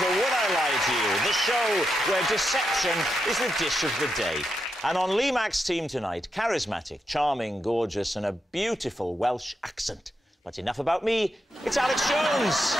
to Would I Lie to You, the show where deception is the dish of the day. And on Lee Mack's team tonight, charismatic, charming, gorgeous, and a beautiful Welsh accent. But enough about me, it's Alex Jones.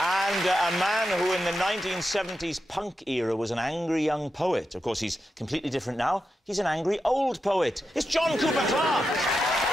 And uh, a man who in the 1970s punk era was an angry young poet. Of course, he's completely different now. He's an angry old poet. It's John Cooper Clarke.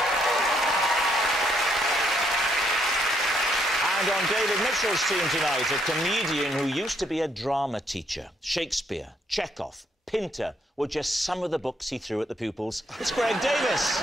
On David Mitchell's team tonight, a comedian who used to be a drama teacher. Shakespeare, Chekhov, Pinter were just some of the books he threw at the pupils. It's Greg Davies.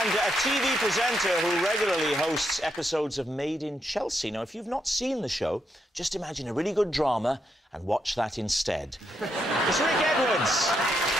And a TV presenter who regularly hosts episodes of Made in Chelsea. Now, if you've not seen the show, just imagine a really good drama and watch that instead. it's Rick Edwards.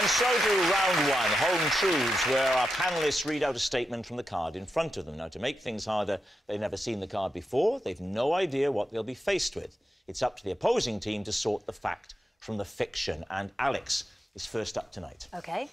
And so do round one, Home Truths, where our panellists read out a statement from the card in front of them. Now, to make things harder, they've never seen the card before. They've no idea what they'll be faced with. It's up to the opposing team to sort the fact from the fiction. And Alex is first up tonight. Okay.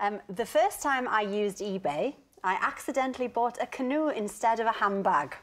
Um, the first time I used eBay, I accidentally bought a canoe instead of a handbag.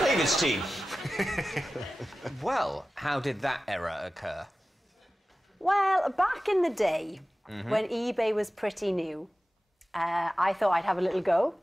David's team. Well, how did that error occur? Well, back in the day, when eBay was pretty new, uh, I thought I'd have a little go.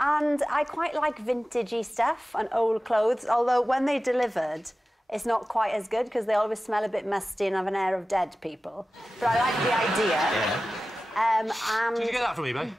And I quite like vintagey stuff and old clothes, although when they delivered, it's not quite as good because they always smell a bit musty and have an air of dead people. But I like the idea. Um, and Did you get that from eBay?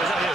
Was that you?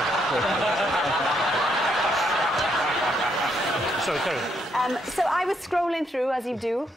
Sorry, carry on. Um, so I was scrolling through, as you do,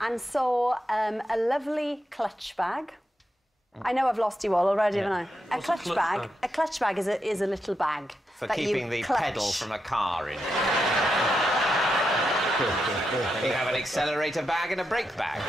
and saw um, a lovely clutch bag. I know I've lost you all already, haven't I? A What's a clutch clutch bag. bag? A clutch bag is a, is a little bag. For that you keeping the clutch. pedal from a car in. you have an accelerator bag and a brake bag.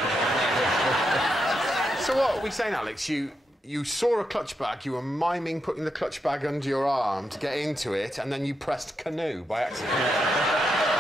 So what are we saying, Alex? You you saw a clutch bag, you were miming putting the clutch bag under your arm to get into it, and then you pressed canoe by accident.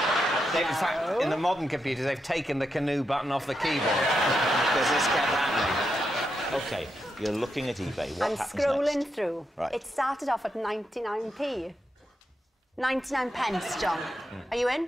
They- in fact, in the modern computers, they've taken the canoe button off the keyboard because this kept happening. OK, you're looking at eBay. What I'm scrolling next? through. Right. It started off at 99p. 99 pence, John. Hmm. Are you in?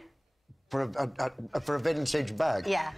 For a, a, a, for a vintage bag? Yeah.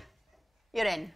You're in.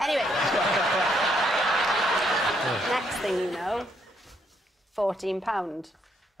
Anyway. Next thing you know, 14 pound.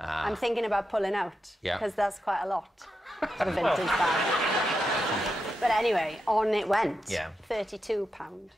Ah. I'm thinking about pulling out. Yeah. Because that's quite a lot for a vintage bag. But anyway, on it went. Yeah. 32 pound.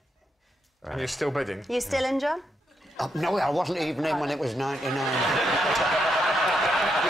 And you're still bidding. You still in, John? Uh, no, I wasn't even in when it was 99. you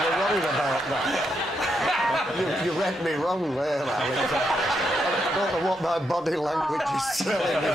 were wrong about that. you, you read me wrong there, Alex. I don't know what my body language is telling me.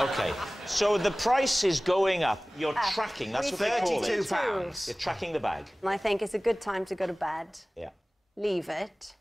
OK, so the price is going up. You're Ah, tracking, that's what they call Thirty-two it. pounds. You're tracking the bag. And I think it's a good time to go to bed. Yeah. Leave it.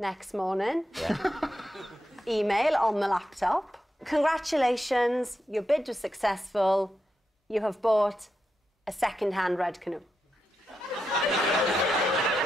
Next morning, Yeah. email on the laptop. Congratulations, your bid was successful. You have bought a second-hand red canoe.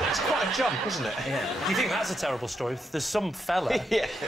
It's quite a jump, isn't it? Yeah. Do you think that's a terrible story? There's some fella yeah.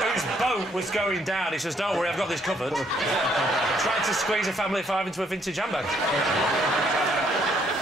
whose boat was going down. He says, "Don't worry, I've got this covered." Tried to squeeze a family of five into a vintage handbag.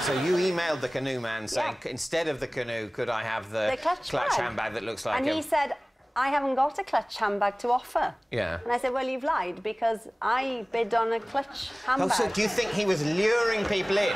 So you emailed the canoe man saying, Yeah. instead of the canoe, could I have the, The clutch bag. handbag that looks like And a... he said, I haven't got a clutch handbag to offer. Yeah. And I said, well, you've lied because I bid on a clutch Oh, handbag. so do you think he was luring people in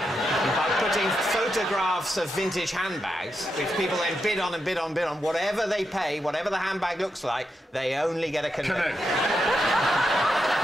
by putting photographs of vintage handbags, which people then bid on and bid on, bid on, whatever they pay, whatever the handbag looks like, they only get a canoe.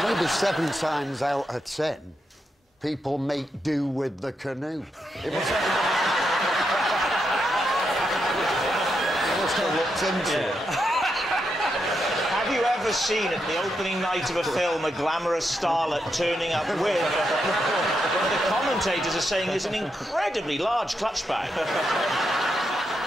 Maybe seven times out of ten, people make do with the canoe. It must, it must have looked into it. Have you ever seen at the opening night of a film a glamorous starlet turning up with what the commentators are saying is an incredibly large clutch bag?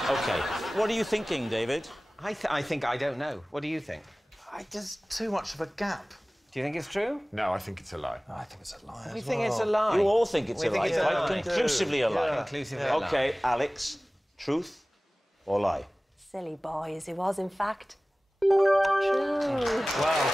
OK, what are you thinking, David? I, th- I think I don't know. What do you think? I, there's too much of a gap. Do you think it's true? No, I think it's a lie. I think it's a lie. We as think it's a lie. You all think it's We a think lie, it's a lie. conclusively a lie. Yeah. Conclusively a lie. OK, Alex, truth or lie? Silly boy, as he was, in fact. True. Well,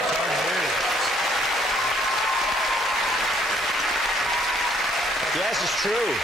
Yes, it's true.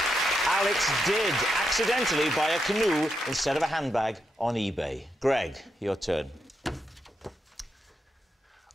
Alex did accidentally buy a canoe instead of a handbag on eBay. Greg, your turn.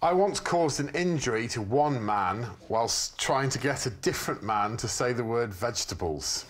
I once caused an injury to one man whilst trying to get a different man to say the word vegetables.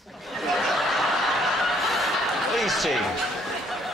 Please, team.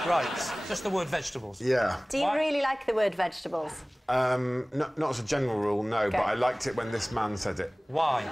Right, just the word vegetables. Yeah. Do you Why- really like the word vegetables? Um, no, not as a general rule, no, Okay. but I liked it when this man said it. Why?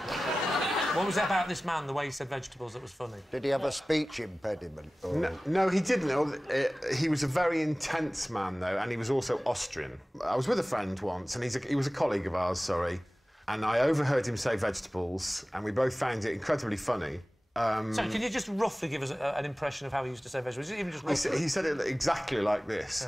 What was it about this man, the way he said vegetables, that was funny? Did he have a speech impediment? or- No, no, he didn't. Uh, He was a very intense man, though, and he was also Austrian. I was with a friend once, and he's a, he was a colleague of ours, sorry, and I overheard him say vegetables, and we both found it incredibly funny. Um, So, can you just roughly give us a, an impression of how he used to say vegetables? Even just he, roughly. sa- he said it exactly like this.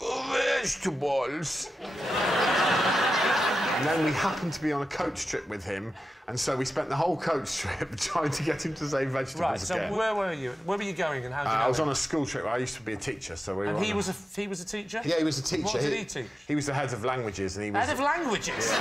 Vegetables. And then we happened to be on a coach trip with him, and so we spent the whole coach trip trying to get him to say vegetables Right, so again. where were you? Where were you going and how did Uh, you I was him? on a school trip. I used to be a teacher, so we were. And he on was a he was a teacher. Yeah, he was a teacher. What did he teach? He was the head of languages, and he was. Head of languages. the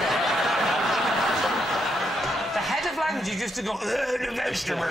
head of languages used to go. "Uh, vegetable."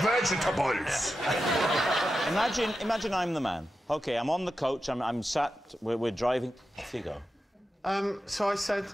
Vegetables. Imagine, imagine I'm the man. OK, I'm on the coach, I'm, I'm sat, we're, we're driving. Off you go. Um, so I said,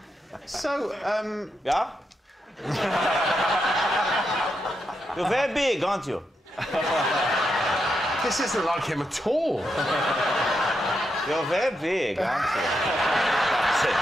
so, um, Yeah? You're very big, aren't you? this isn't like him at all. You're very big, aren't you? That's it.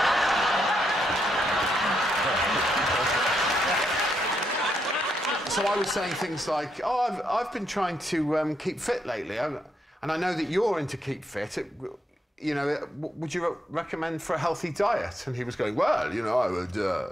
So I was saying things like, oh, I've, I've been trying to um, keep fit lately, I- and I know that you're into keep fit. It, you know, would you recommend for a healthy diet? And he was going, well, you know, I would. Uh,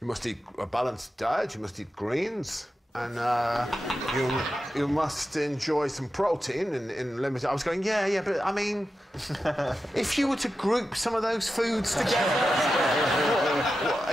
you must eat a balanced diet. You must eat greens. And uh, you, you must enjoy some protein in, in limited. I was going, yeah, yeah, but I mean, if you were to group some of those foods together,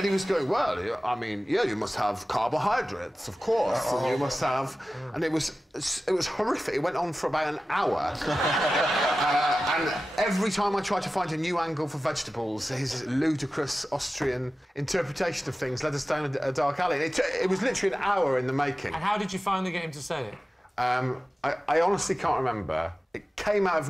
he was going, well, I mean, yeah, you must have carbohydrates, of course, and you must have, and it was, it was horrific. It went on for about an hour, uh, and every time I tried to find a new angle for vegetables, his ludicrous Austrian interpretation of things led us down a, dark alley. It, it was literally an hour in the making. And how did you finally get him to say it? Um, I, I honestly can't remember. It came out of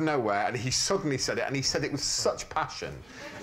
nowhere, and he suddenly said it, and he said it with such passion.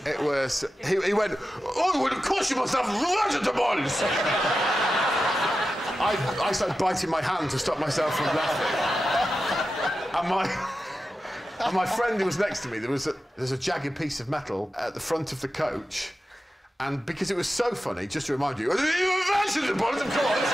It was. He, he went, "Oh, well, of course you must have vegetables." I, I started biting my hand to stop myself from laughing. And my. And my friend who was next to me, there was a, there's a jagged piece of metal at the front of the coach. And because it was so funny, just to remind you, vegetables, of course.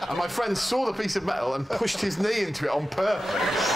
and my friend saw the piece of metal and pushed his knee into it on purpose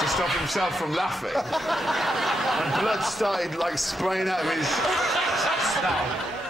to stop himself from laughing. And blood started like spraying out of his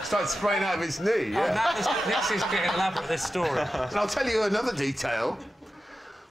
started spraying out of his knee. Oh, Yeah. now this, this is getting elaborate, this story. And I'll tell you another detail.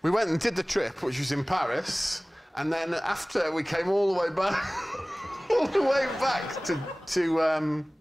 We went and did the trip, which was in Paris, and then after we came all the way back, all the way back to to um,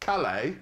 Calais,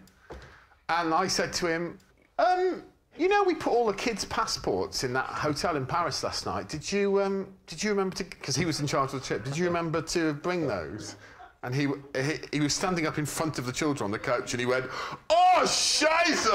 and I said to him, um, "You know, we put all the kids' passports in that hotel in Paris last night. Did you um, did you remember to? Because he was in charge of the trip. Did you remember to bring those?" And he, he he was standing up in front of the children on the coach, and he went, "Oh, Scheiße!"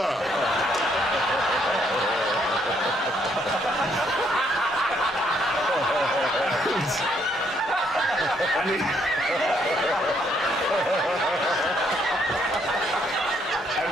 And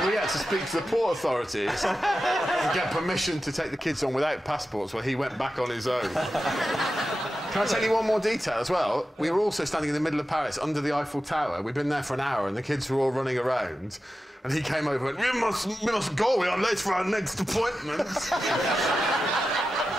and we had to speak to the port authorities and get permission to take the kids on without passports while he went back on his own. Can I tell you one more detail as well? We were also standing in the middle of Paris under the Eiffel Tower. We'd been there for an hour and the kids were all running around. And he came over and went, we must, we must go, we are late for our next appointment.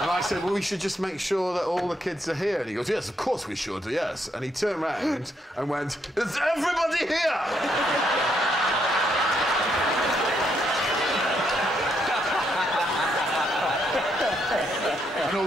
And I said, well, we should just make sure that all the kids are here. And he goes, yes, of course we should, yes. And he turned round and went, is everybody here?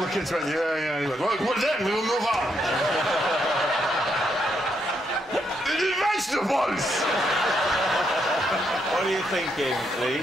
The kids went, yeah, yeah. He went, well, well then we will move on. it is vegetables! What are you thinking, Lee?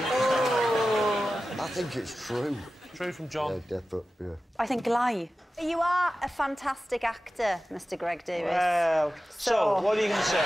I think it's true. True from Yeah, John. definitely. Yeah. I think lie. You are a fantastic actor, Mr. Greg Davies. Well, so, So- what are you going to say?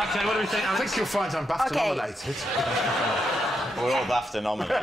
OK, what do we think, I think you'll find I'm BAFTA Okay. nominated. We're all BAFTA nominated.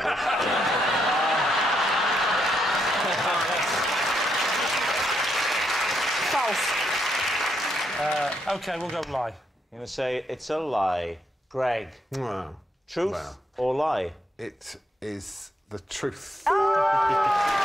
Uh, OK, we'll go lie. You're going to say it's a lie. Greg, Well, truth Well. or lie? it is the truth. Ah!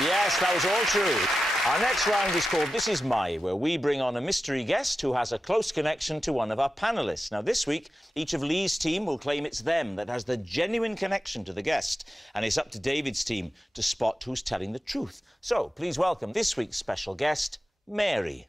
Yes, that was all true. Our next round is called This Is My, where we bring on a mystery guest who has a close connection to one of our panellists. Now, this week, each of Lee's team will claim it's them that has the genuine connection to the guest, and it's up to David's team to spot who's telling the truth. So, please welcome this week's special guest, Mary.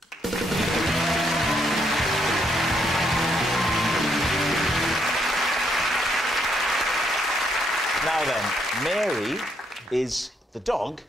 Now then, Mary is the dog,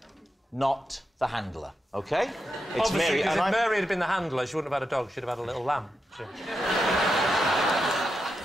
not the handler. Okay? It's Obviously, Mary, 'cause and if I'm Mary had been the handler, she wouldn't have had a dog. She'd have had a little lamb.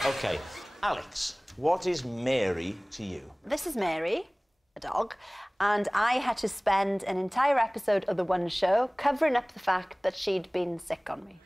Okay. Alex, what is Mary to you? This is Mary, a dog, and I had to spend an entire episode of the One Show covering up the fact that she'd been sick on me.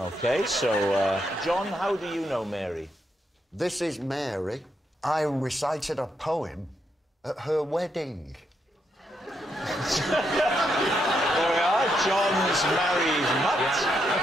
Okay, so uh, John, how do you know Mary? This is Mary. I recited a poem at her wedding. There we are. John's married Mutt,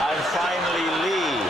and finally Lee.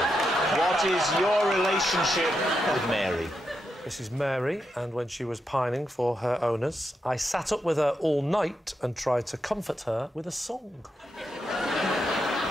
What is your relationship with Mary? This is Mary, and when she was pining for her owners, I sat up with her all night and tried to comfort her with a song.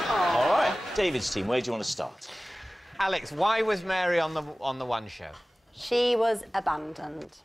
All right, David's team. Where do you want to start? Alex, why was Mary on the on the one show? She was abandoned.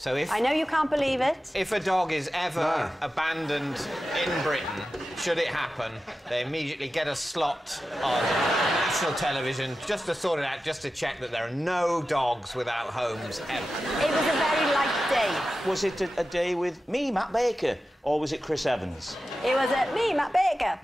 So if I know you can't believe it. if a dog is ever No. abandoned in Britain, should it happen, they immediately get a slot on national television just to sort it out, just to check that there are no dogs without homes ever. It was a very light day. Was it a, a day with me, Matt Baker, or was it Chris Evans? It was uh, me, Matt Baker.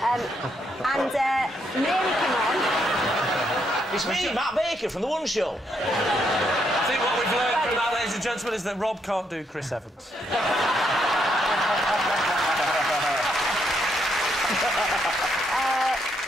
Um, and uh, Mary came on. It's me, Matt Baker from The One Show. We've learned from that, ladies and gentlemen, is that Rob can't do Chris Evans.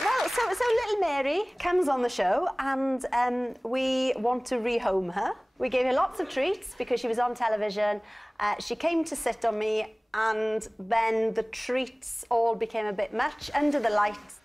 Well, so, so little Mary comes on the show and um, we want to rehome her. We gave her lots of treats because she was on television. Uh, she came to sit on me and then the treats all became a bit much. Under the lights,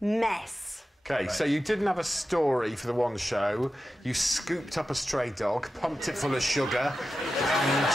mess. Okay, so you didn't have a story for the one show. You scooped up a stray dog, pumped it full of sugar, and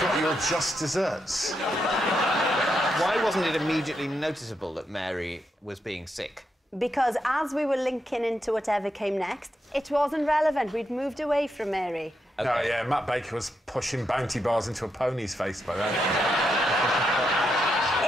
got your just desserts. Why wasn't it immediately noticeable that Mary was being sick? Because as we were linking into whatever came next, it wasn't relevant. We'd moved away from Mary. Oh, yeah, Matt Baker was pushing bounty bars into a pony's face by then.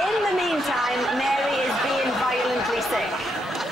In the meantime, Mary is being violently sick.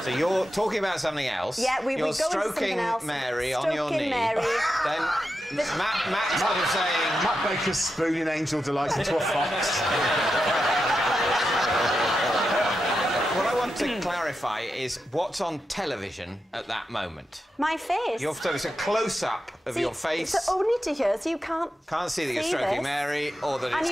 So you're talking about something else. Yeah, we- we you're go into something stroking else. Mary on your Stroking knee. Mary. Then Matt, Matt's sort of saying, Matt Baker's spooning Angel Delight into a fox. what I want to hmm. clarify is what's on television at that moment. My face. You're, so it's a close-up of See, your face. It's only to here, so you can't. Can't see that you're see stroking this. Mary or that and it's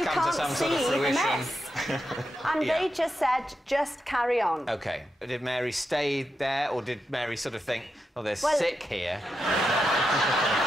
come to can't some see sort of the fruition. mess. and Yeah. they just said, just carry on. Okay. Did Mary stay there or did Mary sort of think, oh, they're Well- sick here?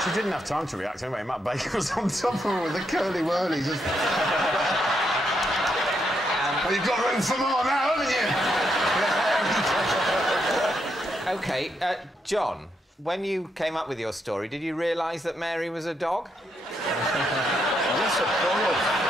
She didn't have time to react anyway. Matt Baker was on top of her with the Curly Wurly. Just... Um, well, you've got room for more now, haven't you? Okay, uh, John, when you came up with your story, did you realise that Mary was a dog? Yes, of course.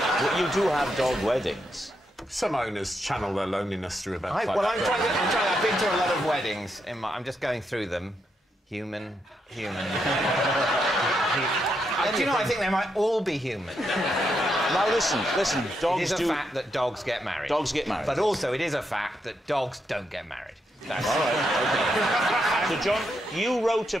Well, you do have dog weddings. Some owners channel their loneliness through events I, like well, that. I'm trying, to, I'm trying. I've been to a lot of weddings. In my, I'm just going through them. Human, human. Do you know? I think they might all be human. Now listen, listen. It Dogs is a do. fact that dogs get married. Dogs get married. But also, it is a fact that dogs don't get married. That's All right. Okay. so, John, you wrote a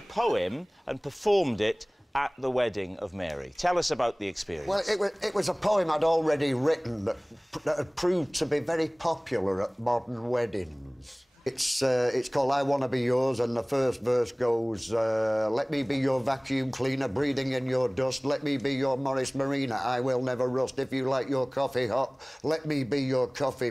poem and performed it at the wedding of Mary. Tell us about the experience. Well, it was, it was a poem I'd already written that, that had proved to be very popular at modern weddings. It's, uh, it's called I Wanna Be Yours, and the first verse goes, uh, Let me be your vacuum cleaner, breathing in your dust. Let me be your Morris Marina, I will never rust. If you like your coffee hot, let me be your coffee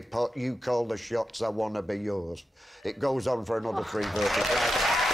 pot. You call the shots, I wanna be yours. It goes on for another three verses.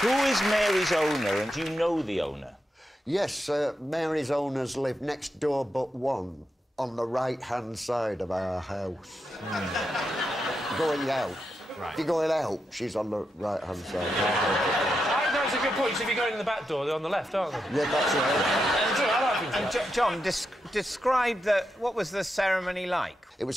Who is Mary's owner, and do you know the owner? Yes, uh, Mary's owners live next door but one, on the right-hand side of our house. Hmm. Going out. Right. If you're going out, she's on the right-hand side. I, think that's a good point. So if you're going in the back door, they're on the left, aren't they? yeah, that's right. And John, I like And that. John, des- describe the what was the ceremony like? It was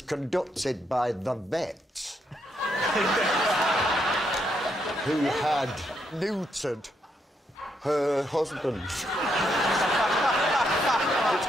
conducted by the vet, who had neutered her husband.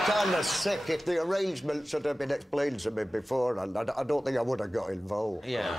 It's kind of sick. If the arrangements had been explained to me beforehand, I don't think I would have got involved. Yeah.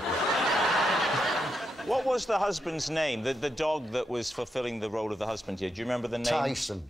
What was the husband's name? The, the dog that was fulfilling the role of the husband here. Do you remember the name? Tyson.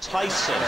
Tyson.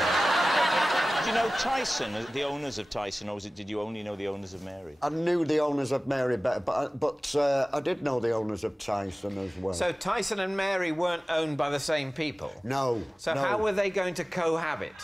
Do you know Tyson, uh, the owners of Tyson, or was it, did you only know the owners of Mary? I knew the owners of Mary better, but I, but uh, I did know the owners of Tyson as well. So Tyson and Mary weren't owned by the same people. no. So no. how were they going to cohabit?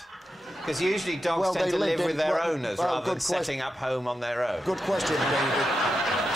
Because usually dogs Well, tend to live in- with their well- owners well, rather than good quest- setting up home on their own. Good question, David.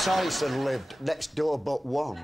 Tyson lived next door but one,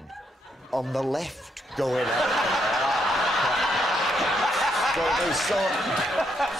on the left, going out. so they saw,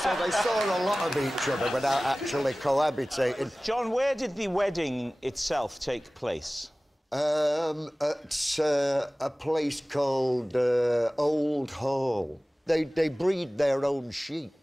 so they saw a lot of each other without actually cohabitating. John, where did the wedding itself take place? Um, at uh, a place called uh, Old Hall. They they breed their own sheep.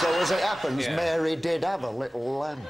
So as it happens, Yeah. Mary did have a little lamb.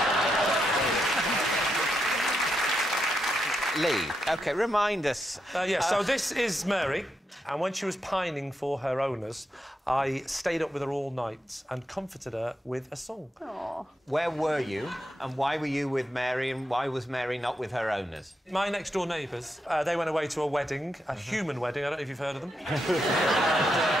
Lee, OK, remind us. Uh, yeah, so this is Mary, and when she was pining for her owners, I stayed up with her all night and comforted her with a song. Aww. Where were you, and why were you with Mary, and why was Mary not with her owners? My next door neighbours, uh, they went away to a wedding, a Mm-hmm. human wedding. I don't know if you've heard of them. and, uh,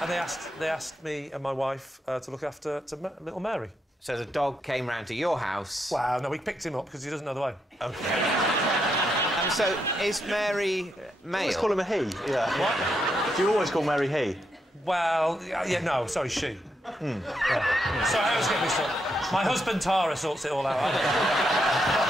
and they asked they asked me and my wife uh, to look after to Ma- little Mary. So the dog came round to your house. Wow, no, we picked him up because he doesn't know the way. And so is Mary male? Let's call him a he. Yeah. What? Do you always call Mary he? Well, yeah, yeah, no, sorry, she. Hmm. Yeah. Sorry, I was getting this up. My husband Tara sorts it all out.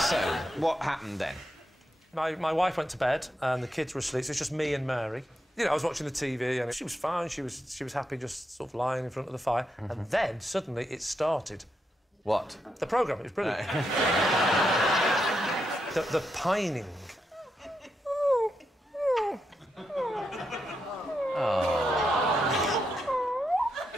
So what happened then? My, my wife went to bed and the kids were asleep, so it's just me and Mary. You know, I was watching the TV and she was fine, she was, she was happy just sort of lying in front of the fire. And then suddenly it started. What? The programme, it was brilliant. the, the pining.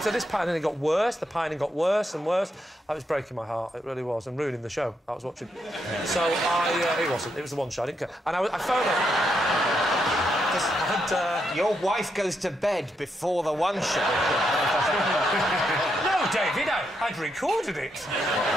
So this pining got worse, the pining got worse and worse. That was breaking my heart, it really was, and ruining the show I was watching. So I, uh, it wasn't, it was the one show, I didn't care. And I, I phoned her. And, uh, Your wife goes to bed before the one show. no, David, I, I'd recorded it.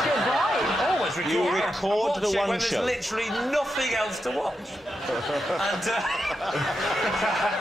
You're right. Always record. You record Watch the it one when show. There's literally nothing else to watch. and uh,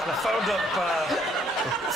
I phoned up, uh,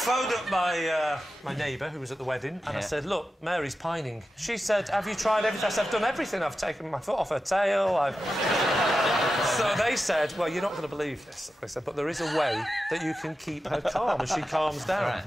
phoned up my uh, my neighbour who was at the wedding, and I said, "Look, Mary's pining." She said, "Have you tried everything?" I said, "I've done everything. I've taken my foot off her tail. I've." so they said, "Well, you're not going to believe this." They said, "But there is a way that you can keep her calm as she calms down."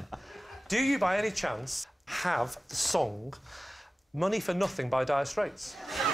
Do you, by any chance, have the song "Money for Nothing" by Dire Straits?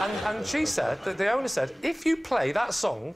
and, and she said that the owner said, if you play that song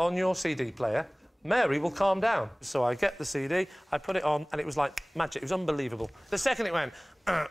on your CD player, Mary will calm down. So I get the CD, I put it on, and it was like magic. It was unbelievable. The second it went. Can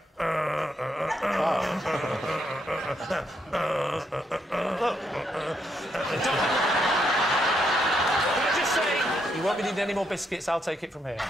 I just say, you won't be needing any more biscuits, I'll take it from here.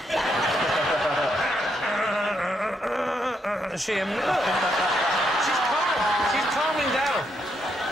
she, she's calm. She's calming down.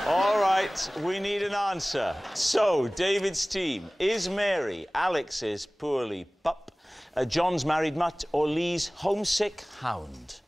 All right, we need an answer. So, David's team, is Mary Alex's poorly pup, uh, John's married mutt, or Lee's homesick hound?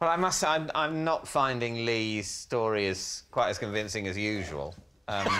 Well, I must say, I'm, I'm not finding Lee's story as quite as convincing as usual. Um,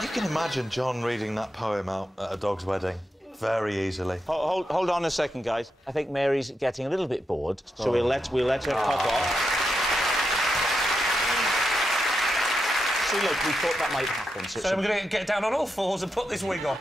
You can imagine John reading that poem out at a dog's wedding very easily. Hold, hold, hold on a second, guys. I think Mary's getting a little bit bored, so we'll let we'll let her pop off. See, look, we thought that might happen. So, So so- we're going to get down on all fours and put this wig on.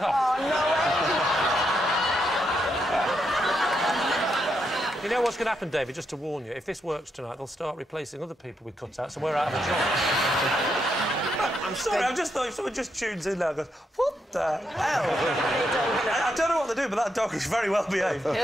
Oh. oh, no You know what's going to happen, David, just to warn you, if this works tonight, they'll start replacing other people with cutouts, so we're out of a job. I'm sorry, I just thought if someone just tunes in now and goes, what the hell? I, I don't know what to do, but that dog is very well behaved. Playing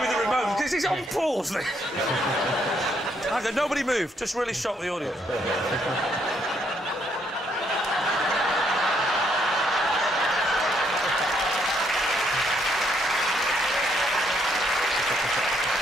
with the remote, because he's on pause. I said, nobody move, just really shock the audience.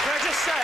Can I just say,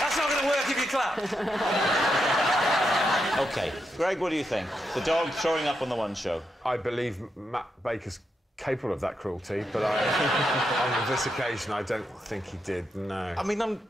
that's not going to work if you clap. okay, Greg, what do you think? The dog showing up on the one show. I believe Matt Baker's capable of that cruelty, but I, on this occasion, I don't think he did. No. I mean, I'm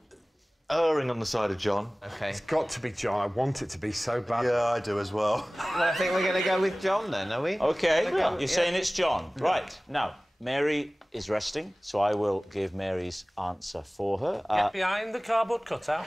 erring on the side of John. OK. It's got to be John. I want it to be so bad. Yeah, I do as well. Well, I think we're going to go with John then, are we? Okay, Okay, you're yeah. saying it's John. Right, now, Mary is resting, so I will give Mary's answer for her. Uh, Get behind the cardboard cutout.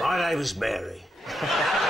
My name is Mary.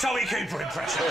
and Tommy Cooper impressions.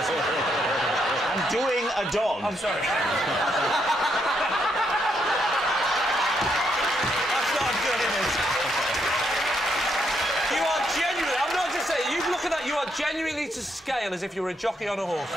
I'm doing a dog. I'm sorry. That's not good, is it? You are genuinely, I'm not just saying, you look at that, you are genuinely to scale as if you were a jockey on a horse.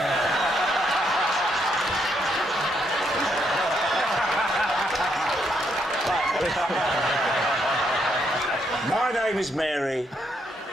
My name is Mary,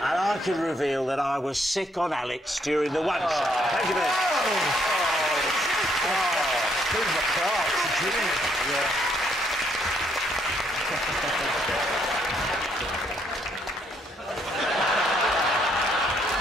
and I can reveal that I was sick on Alex during the one show. Thank you very much.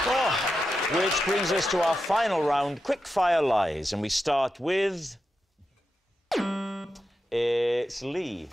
Oh, which brings us to our final round, quick fire lies, and we start with. It's Lee.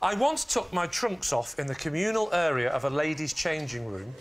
I once took my trunks off in the communal area of a ladies' changing room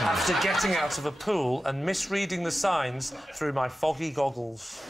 after getting out of a pool and misreading the signs through my foggy goggles.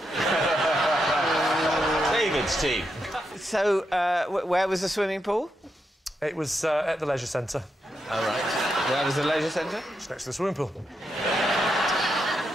David's team. So, uh, where was the swimming pool? It was uh, at the leisure centre, All right. Where was the leisure centre? It's next to the swimming pool.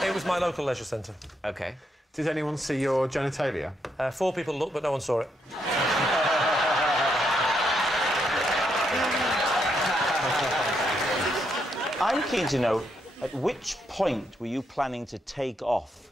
it was my local leisure centre. OK. Did anyone see your genitalia? Uh, four people looked, but no one saw it. Keen to know at which point were you planning to take off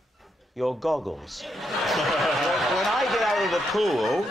your goggles? when I get out of the pool,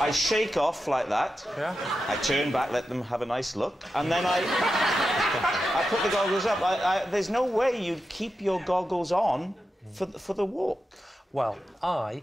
I shake off like that. Yeah? I turn back, let them have a nice look, and then I, I put the goggles up. I, I, there's no way you'd keep your goggles on for, the- for the walk. Well, I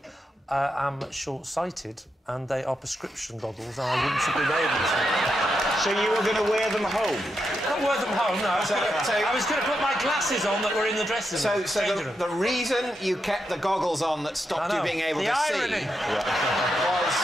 uh, am short-sighted, and they are prescription goggles, and I wouldn't have been able to. So you were going to wear them home? Not worth them home, no. I was So- gonna- so- I was going to put my glasses on that were in the dressing room. so changing the, the reason you kept the goggles on that stopped you being able the to irony. see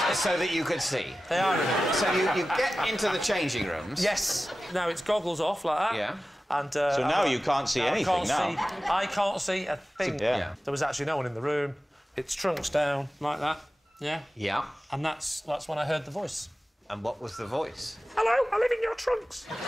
was so that you could see. The irony. So you, you get into the changing rooms. Yes. Now it's goggles off like that. Yeah. And uh, So now I'm- you can't see I anything can't now. See, I can't see a thing. yeah. Yeah. There was actually no one in the room. It's trunks down like that. Yeah. Yeah. And that's that's when I heard the voice. And what was the voice? Hello, I live in your trunks. no, um,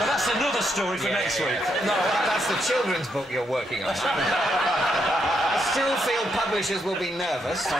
but that's another story for next week. No, that's the children's book you're working on. I still feel publishers will be nervous.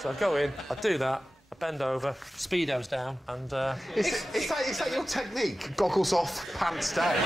So I go in, I do that, I bend over, speedo's down, and uh, Is, is, that, is that your technique? Goggles off, pants down?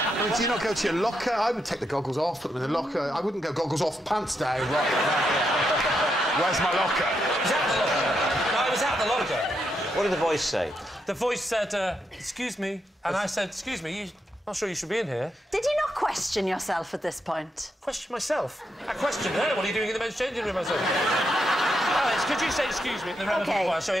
I mean, do you not go to your locker? I would take the goggles off, put them in the locker. I wouldn't go goggles off, pants down. Right. Where's my locker? was at the locker. No, I was at the locker. What did the voice say? The voice said, uh, "Excuse me," and I said, "Excuse me, you." Not sure you should be in here. Did you not question yourself at this point? Question myself. I questioned her. What are you doing in the men's changing room? I said. Alex, could you say excuse me in the relevant Okay, way? I'll show you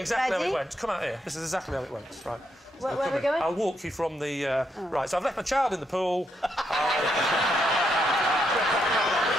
exactly how it went. Come out here. This is exactly how it went. Right. Where, where are we going? I'll walk you from the. Uh, Right, so I've left my child in the pool.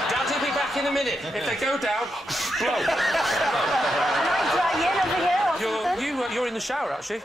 Dad will be back in a minute. If they go down, blow. I dry in over here You're, you, uh, you're in the shower, actually.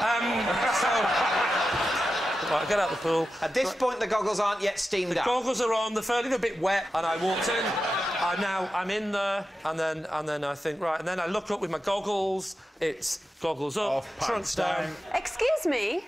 Um, so. Right, get out the pool. At this point, the goggles aren't yet steamed The up. goggles are on. They're fairly a bit wet, and I walked in. And now I'm in there, and then and then I think right, and then I look up with my goggles. It's goggles up, Off, trunks down. down. Excuse me.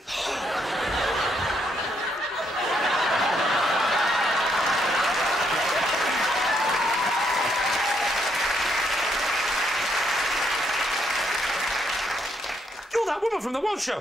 You're that woman from the one show.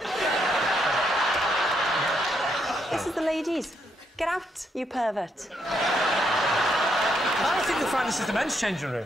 This is the ladies. Get out, you pervert. I think you'll find this is the men's changing room.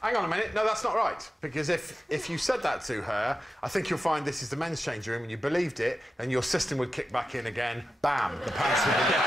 Hang on a minute. No, that's not right. Because if, if you said that to her, I think you'll find this is the men's change room and you believed it, and your system would kick back in again. Bam! The pants would be...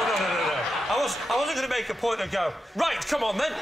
Oh no no no no! I was I wasn't going to make a point and go right. Come on then,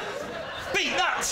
beat that.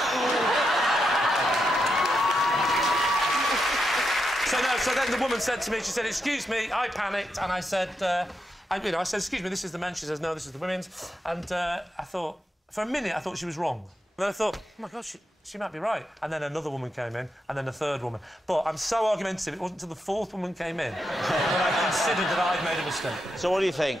so no. So then the woman said to me, she said, "Excuse me." I panicked and I said, uh, I, you know, I said, "Excuse me, this is the men's." She says, "No, this is the women's." And uh, I thought, for a minute, I thought she was wrong. And then I thought, "Oh my God, she." She might be right. And then another woman came in, and then a third woman. But I'm so argumentative, it wasn't until the fourth woman came in that I considered that I'd made a mistake. So what do you think?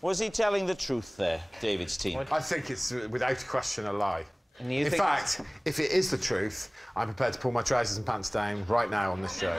Was he telling the truth there, David's team? I think it's, uh, without question, a lie. And you In think fact, if it is the truth, I'm prepared to pull my trousers and pants down right now on this show.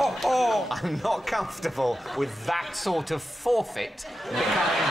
I'm not comfortable with that sort of forfeit becoming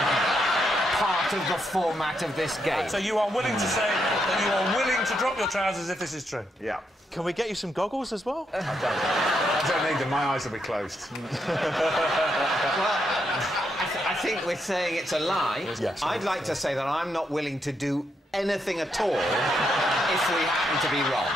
part of the format of this game. So you are willing to say that you are willing to drop your trousers if this is true? Yeah. Can we get you some goggles as well? I don't I don't need them. My eyes will be closed. Hmm. Well, I, th- I think we're saying it's a lie. Yes. I'd like to say that I'm not willing to do anything at all if we happen to be wrong.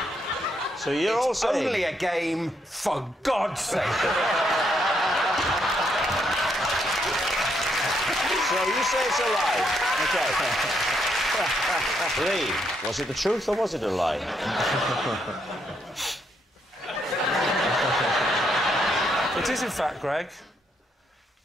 So you're all It's saying... only a game, for God's sake. So you say it's a lie. Okay. Lee, was it the truth or was it a lie? It is, in fact, Greg,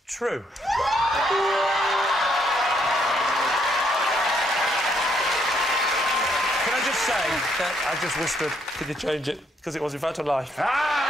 true. say that I just whispered, could you change it? Because it was, in fact, a lie. Ah!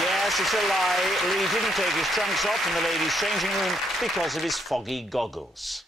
Yes, it's a lie. Lee didn't take his trunks off in the ladies' changing room because of his foggy goggles.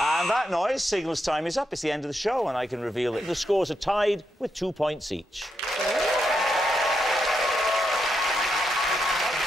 And that noise signals time is up. It's the end of the show, and I can reveal that the scores are tied with two points each.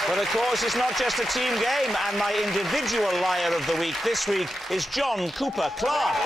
But of course, it's not just a team game, and my individual liar of the week this week is John Cooper Clarke.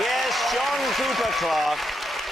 Yes, John Cooper Clarke.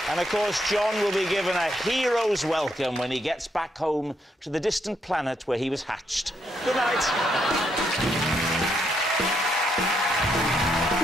And of course, John will be given a hero's welcome when he gets back home to the distant planet where he was hatched. Good night.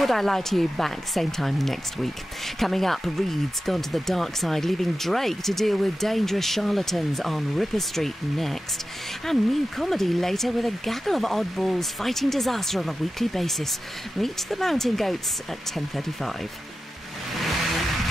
Would I Lie to You back same time next week. Coming up, Reed's gone to the dark side, leaving Drake to deal with dangerous charlatans on Ripper Street next. And new comedy later with a gaggle of oddballs fighting disaster on a weekly basis. Meet the Mountain Goats at 10.35.